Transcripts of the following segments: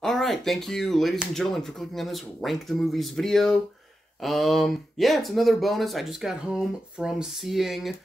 All right, thank you, ladies and gentlemen, for clicking on this Rank the Movies video. Um, yeah, it's another bonus. I just got home from seeing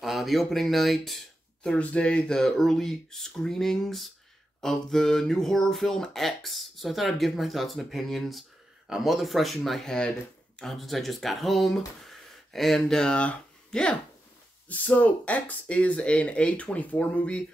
uh, the opening night, Thursday, the early screenings of the new horror film X. So I thought I'd give my thoughts and opinions um, while they're fresh in my head um, since I just got home. And, uh, yeah. So X is an A24 movie,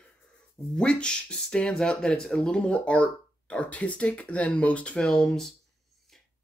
which stands out that it's a little more art artistic than most films,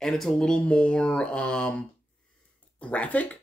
and it's a little more um, graphic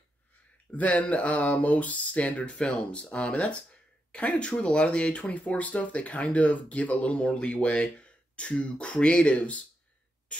than uh, most standard films. Um, and that's kind of true with a lot of the A24 stuff. They kind of give a little more leeway to creatives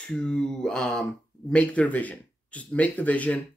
to um, make their vision. Just make the vision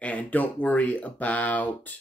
and don't worry about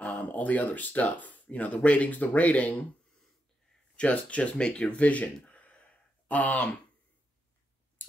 um, all the other stuff. You know, the rating's the rating. Just just make your vision. Um,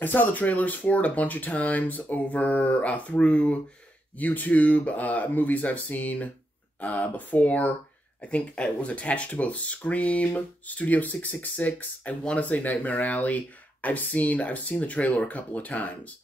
I saw the trailers for it a bunch of times over uh, through YouTube, uh, movies I've seen uh, before. I think it was attached to both Scream, Studio 666. I want to say Nightmare Alley. I've seen I've seen the trailer a couple of times.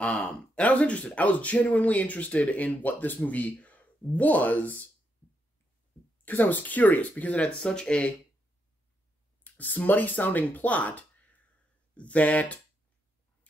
Um, and I was interested. I was genuinely interested in what this movie was because I was curious because it had such a smutty sounding plot that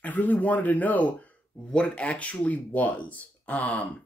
I really wanted to know what it actually was. Um,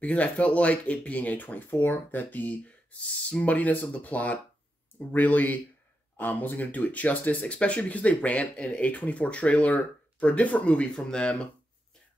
because I felt like it being A24, that the smuttiness of the plot really um, wasn't going to do it justice, especially because they ran an A24 trailer for a different movie from them,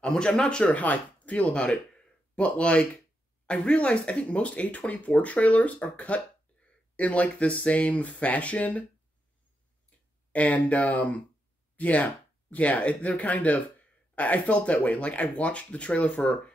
um, which I'm not sure how I feel about it, but like, I realized I think most A24 trailers are cut in like the same fashion. And um, yeah, yeah, it, they're kind of. I, I felt that way. Like I watched the trailer for.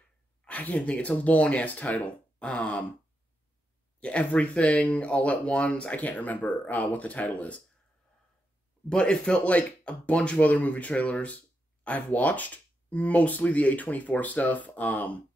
I can't think. It's a long ass title. Um, everything all at once. I can't remember uh, what the title is. But it felt like a bunch of other movie trailers I've watched, mostly the A24 stuff. Um,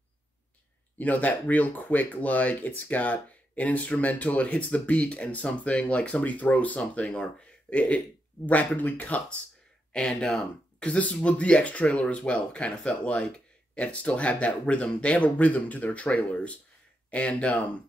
you know, that real quick, like, it's got an instrumental, it hits the beat and something, like somebody throws something, or it, it rapidly cuts. And, um, because this is what the X trailer as well kind of felt like. It still had that rhythm. They have a rhythm to their trailers. And, um,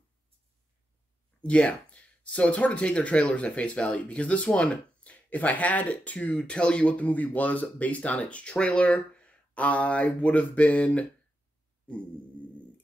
yeah. So it's hard to take their trailers at face value because this one, if I had to tell you what the movie was based on its trailer, I would have been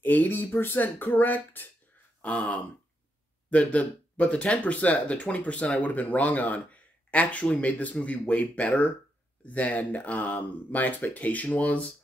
80% correct. Um, the, the, but the 10%, the 20% I would have been wrong on actually made this movie way better than um, my expectation was.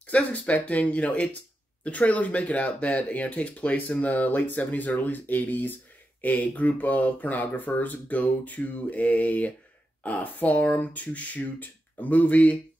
Because I was expecting, you know, it's, the trailers make it out that, you know, it takes place in the late 70s, early 80s a group of pornographers go to a uh, farm to shoot a movie,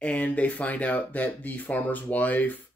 and they find out that the farmer's wife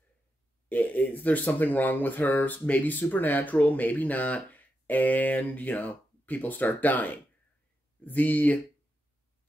is there's something wrong with her, maybe supernatural, maybe not, and you know people start dying. The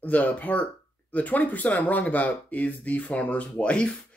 the part the 20% I'm wrong about is the farmer's wife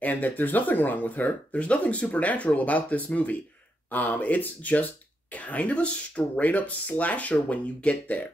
and that there's nothing wrong with her. There's nothing supernatural about this movie. Um, it's just kind of a straight up slasher when you get there.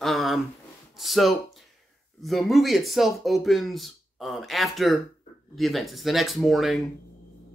Um, so the movie itself opens um, after the events. It's the next morning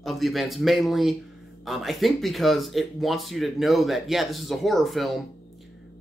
of the events, mainly. Um, I think because it wants you to know that yeah, this is a horror film,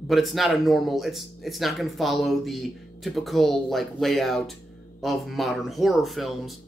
but it's not a normal. It's it's not going to follow the typical like layout of modern horror films.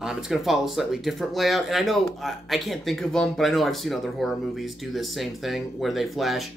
Um, it's going to follow a slightly different layout, and I know I, I, can't think of them, but I know I've seen other horror movies do this same thing where they flash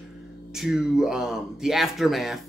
to um, the aftermath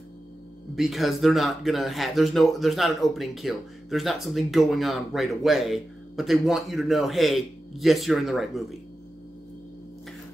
because they're not gonna have there's no there's not an opening kill, there's not something going on right away, but they want you to know, hey, yes, you're in the right movie.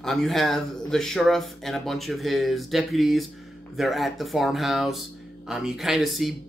Um, you have the sheriff and a bunch of his deputies. They're at the farmhouse. Um, you kind of see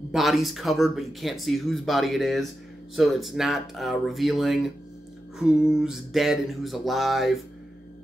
bodies covered, but you can't see whose body it is so it's not uh, revealing who's dead and who's alive.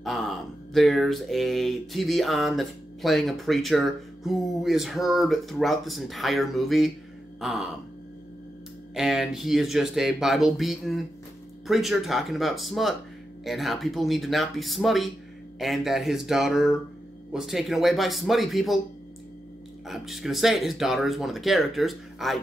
Um, there's a TV on that's playing a preacher who is heard throughout this entire movie. Um, and he is just a Bible beaten preacher talking about smut and how people need to not be smutty, and that his daughter was taken away by smutty people. I'm just gonna say it. His daughter is one of the characters. I,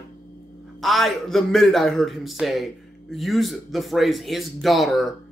I the minute I heard him say use the phrase his daughter,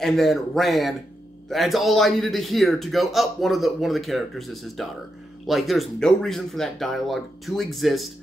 and then ran. That's all I needed to hear to go up. Oh, one of the one of the characters is his daughter. Like there's no reason for that dialogue to exist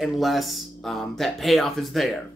unless um, that payoff is there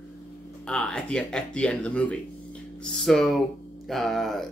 uh, at the at the end of the movie. So uh,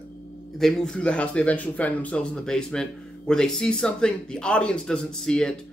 they move through the house. They eventually find themselves in the basement where they see something. The audience doesn't see it.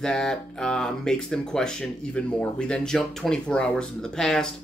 That uh, makes them question even more. We then jump 24 hours into the past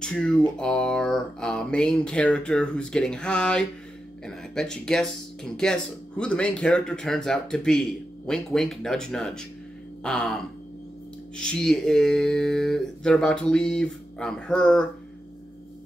to our uh, main character who's getting high, and I bet you guess can guess who the main character turns out to be. Wink, wink, nudge, nudge. Um, she is. They're about to leave. Um, her.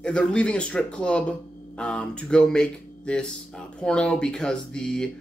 They're leaving a strip club um, to go make this uh, porno because the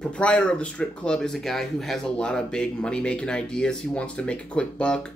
proprietor of the strip club is a guy who has a lot of big money making ideas. He wants to make a quick buck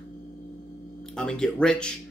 um, and get rich.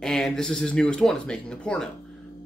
And this is his newest one, is making a porno.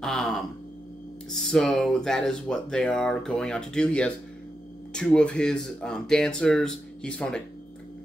Um, so that is what they are going out to do. He has two of his um, dancers. He's found a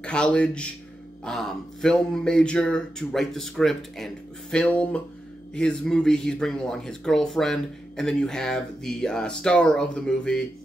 college um, film major to write the script and film his movie. He's bringing along his girlfriend. And then you have the uh, star of the movie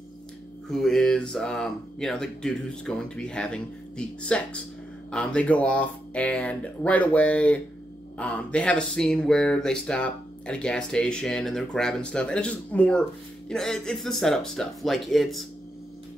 who is, um, you know, the dude who's going to be having the sex. Um, they go off, and right away, um, they have a scene where they stop at a gas station and they're grabbing stuff, and it's just more, you know, it, it's the setup stuff. Like it's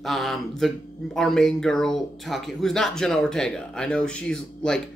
um, the our main girl talking, who's not Jenna Ortega. I know she's like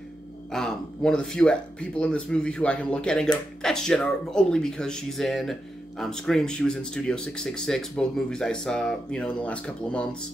um, one of the few people in this movie who I can look at and go, that's Jenna, only because she's in um, Scream, she was in Studio 666, both movies I saw, you know, in the last couple of months.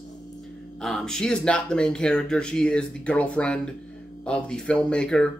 Um, she is not the main character. She is the girlfriend of the filmmaker.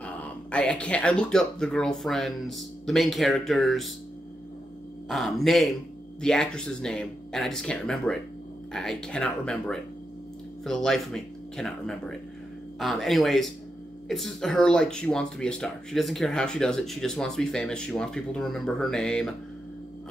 Um, I, I, can't. I looked up the girlfriend's, the main character's um, name, the actress's name, and I just can't remember it. I cannot remember it for the life of me. Cannot remember it. Um, anyways, it's just her like she wants to be a star. She doesn't care how she does it. She just wants to be famous. She wants people to remember her name.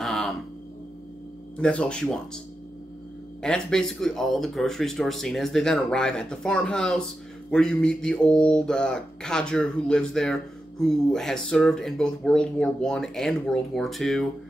Um, that's all she wants. And that's basically all the grocery store scene is. They then arrive at the farmhouse where you meet the old uh, codger who lives there, who has served in both World War One and World War Two,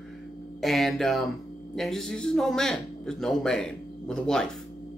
and um, yeah, he's just, he's just an old man, just an old man with a wife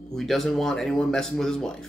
who he doesn't want anyone messing with his wife.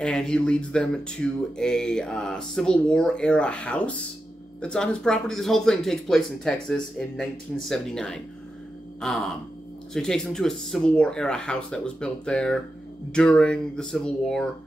And he leads them to a uh, Civil War era house that's on his property. This whole thing takes place in Texas in 1979. Um, so he takes them to a Civil War era house that was built there during the Civil War,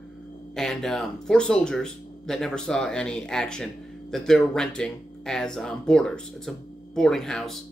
and um, four soldiers that never saw any action that they're renting as um, boarders. It's a boarding house,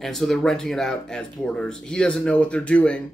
and so they're renting it out as boarders. He doesn't know what they're doing.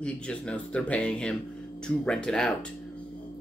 He just knows they're paying him to rent it out.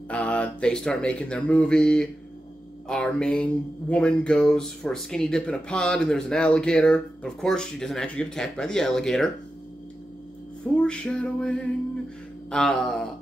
Uh, they start making their movie our main woman goes for a skinny dip in a pond and there's an alligator. But of course, she doesn't actually get attacked by the alligator. Foreshadowing. Uh,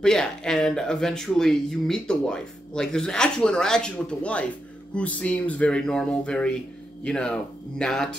but yeah, and eventually you meet the wife. Like, there's an actual interaction with the wife who seems very normal, very, you know, not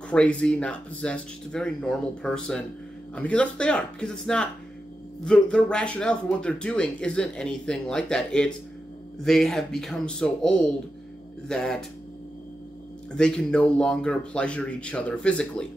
crazy, not possessed, just a very normal person. Um, because that's what they are. Because it's not. The, their rationale for what they're doing isn't anything like that. It's they have become so old that they can no longer pleasure each other physically.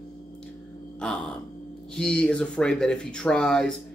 Um, he is afraid that if he tries,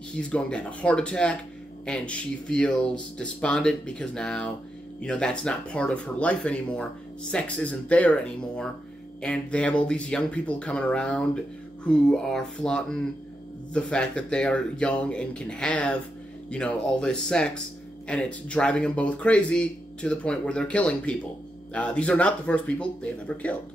he's going to have a heart attack, and she feels despondent because now, you know, that's not part of her life anymore. Sex isn't there anymore, and they have all these young people coming around who are flaunting the fact that they are young and can have, you know, all this sex and it's driving them both crazy to the point where they're killing people. Uh, these are not the first people they've ever killed.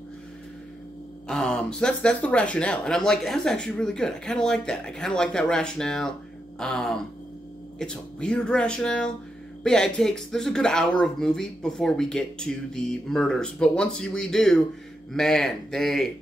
Um, so that's that's the rationale, and I'm like, that's actually really good. I kind of like that. I kind of like that rationale. Um, it's a weird rationale, but yeah, it takes. There's a good hour of movie before we get to the murders, but once we do, man, they,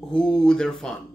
who they're fun.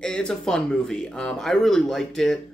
It's a fun movie. Um, I really liked it.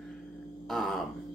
Um,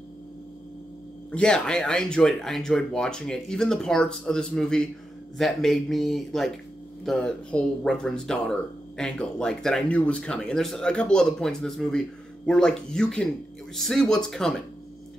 yeah, I, I enjoyed it. I enjoyed watching it. Even the parts of this movie that made me like the whole Reverend's daughter angle, like that I knew was coming. And there's a couple other points in this movie where like you can see what's coming.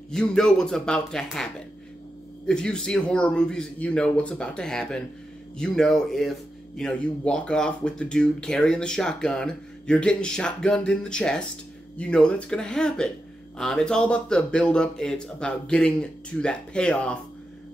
You know what's about to happen. If you've seen horror movies, you know what's about to happen. You know if, you know, you walk off with the dude carrying the shotgun, you're getting shotgunned in the chest, you know that's going to happen. Um, it's all about the buildup. it's about getting to that payoff.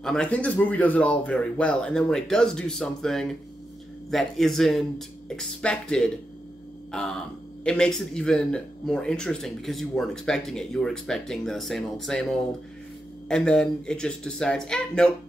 Um, and I think this movie does it all very well. And then when it does do something that isn't expected, um, it makes it even more interesting because you weren't expecting it. You were expecting the same old, same old, and then it just decides, eh, nope.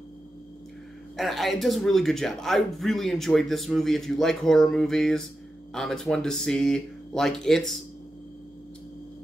And it does a really good job. I really enjoyed this movie. If you like horror movies, um, it's one to see. Like it's,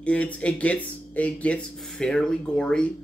it's it gets it gets fairly gory,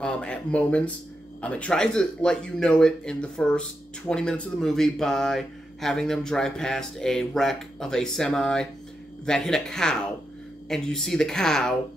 um, at moments. Um, it tries to let you know it in the first twenty minutes of the movie by having them drive past a wreck of a semi that hit a cow, and you see the cow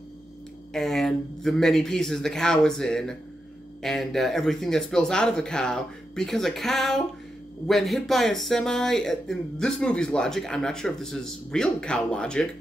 and the many pieces the cow is in, and uh, everything that spills out of a cow, because a cow, when hit by a semi, uh, in this movie's logic, I'm not sure if this is real cow logic,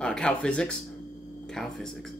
uh, cow physics, cow physics.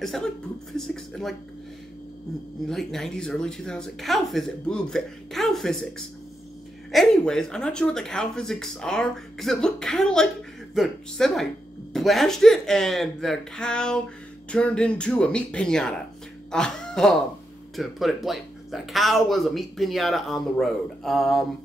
Is that like boob physics in like late 90s, early 2000s? Cow physics, boob, cow physics. Anyways, I'm not sure what the cow physics are because it looked kind of like the semi bashed it and the cow turned into a meat pinata. Um, to put it plain, the cow was a meat pinata on the road. Um,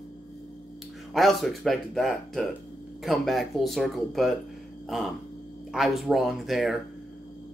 I also expected that to come back full circle, but um, I was wrong there.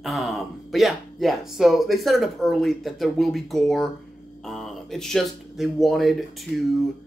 Um, but yeah, yeah. So they set it up early that there will be gore. Um, it's just they wanted to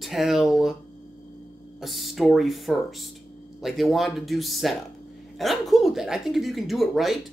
tell a story first. Like they wanted to do setup. And I'm cool with that. I think if you can do it right,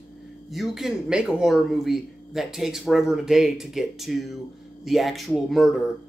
you can make a horror movie that takes forever and a day to get to the actual murder.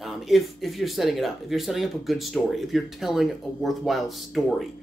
Um, if if you're setting it up, if you're setting up a good story, if you're telling a worthwhile story,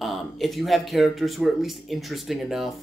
um, if you have characters who are at least interesting enough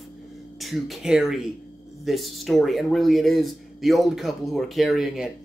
to carry this story, and really it is the old couple who are carrying it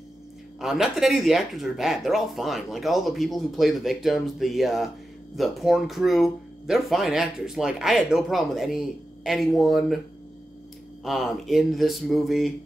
um, not that any of the actors are bad; they're all fine. Like all the people who play the victims, the uh, the porn crew, they're fine actors. Like I had no problem with any anyone um, in this movie.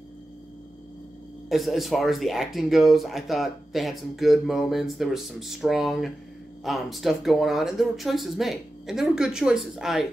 As as far as the acting goes, I thought they had some good moments. There was some strong um, stuff going on, and there were choices made, and there were good choices. I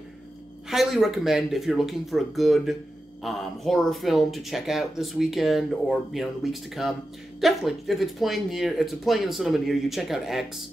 highly recommend if you're looking for a good um, horror film to check out this weekend or you know in the weeks to come. Definitely, if it's playing near, it's playing in a cinema near you. Check out X.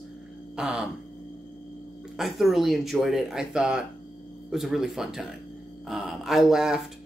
Um, I thoroughly enjoyed it. I thought it was a really fun time. Um, I laughed,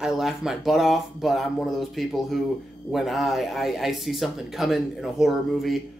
I laughed my butt off. But I'm one of those people who, when I, I I see something coming in a horror movie,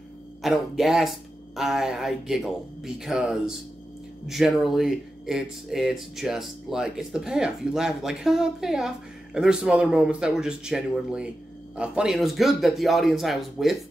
I don't gasp. I I giggle because generally it's it's just like it's the payoff. You laugh like ha payoff, and there's some other moments that were just genuinely uh, funny. And it was good that the audience I was with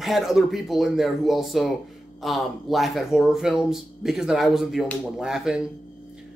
had other people in there who also um, laugh at horror films because then I wasn't the only one laughing.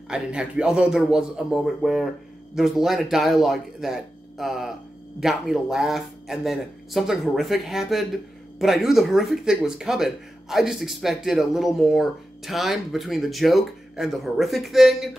I didn't have to be. Although there was a moment where there was the line of dialogue that uh, got me to laugh, and then something horrific happened. But I knew the horrific thing was coming. I just expected a little more time between the joke and the horrific thing.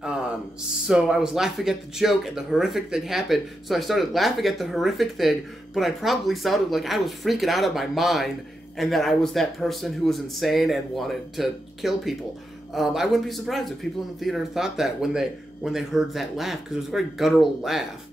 Um, so I was laughing at the joke and the horrific thing happened. So I started laughing at the horrific thing, but I probably sounded like I was freaking out of my mind and that I was that person who was insane and wanted to kill people. Um, I wouldn't be surprised if people in the theater thought that when they when they heard that laugh because it was a very guttural laugh,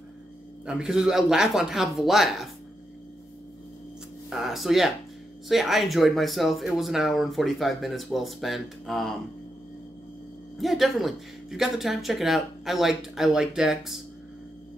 um, because it was a laugh on top of a laugh. Uh, so yeah, so yeah, I enjoyed myself. It was an hour and forty five minutes well spent. Um, yeah, definitely. If you've got the time, check it out. I liked I liked X.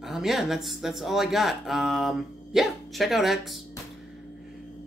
Um, yeah, and that's that's all I got. Um, yeah, check out X.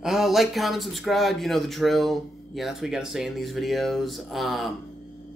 Uh, like, comment, subscribe. You know the drill. Yeah, that's what you got to say in these videos. Um,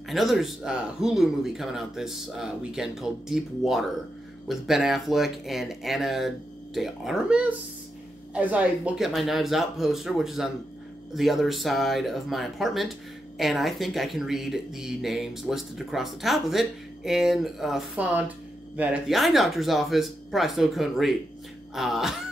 I know there's a Hulu movie coming out this uh, weekend called Deep Water with Ben Affleck and Ana de Armas. As I look at my Knives Out poster, which is on the other side of my apartment, and I think I can read the names listed across the top of it in a font that at the eye doctor's office probably still couldn't read. Uh,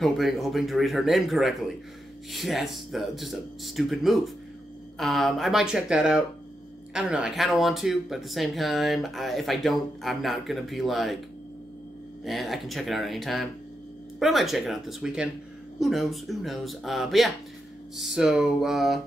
hoping hoping to read her name correctly. Yes, the just a stupid move. Um, I might check that out. I don't know. I kind of want to, but at the same time, I, if I don't, I'm not gonna be like, eh, I can check it out anytime. But I might check it out this weekend. Who knows? Who knows? Uh, but yeah. So uh,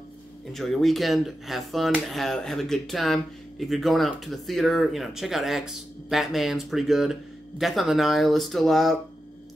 enjoy your weekend. Have fun. Have have a good time. If you're going out to the theater, you know, check out X. Batman's pretty good. Death on the Nile is still out,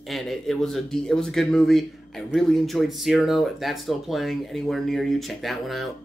and it, it was a de- it was a good movie. I really enjoyed Cyrano. If that's still playing anywhere near you, check that one out.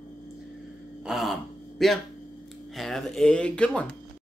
Um, yeah, have a good one.